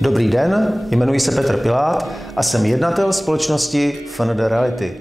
Dobrý den, jmenuji se Petr Pilát a jsem jednatel společnosti FND Reality.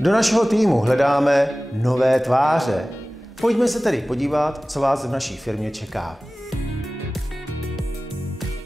Do našeho týmu hledáme nové tváře. Pojďme se tedy podívat, co vás v naší firmě čeká.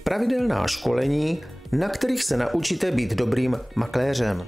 Pravidelná školení, na kterých se naučíte být dobrým makléřem.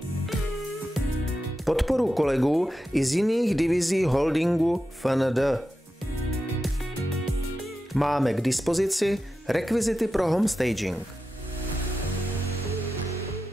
Podporu kolegů i z jiných divizí holdingu FND. Máme k dispozici rekvizity pro homestaging.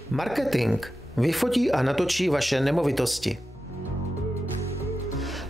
Marketing vyfotí a natočí vaše nemovitosti.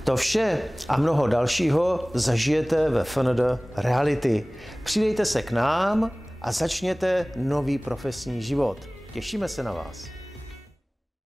To vše a mnoho dalšího zažijete ve FND Reality. Přidejte se k nám a začněte nový profesní život. Těšíme se na vás.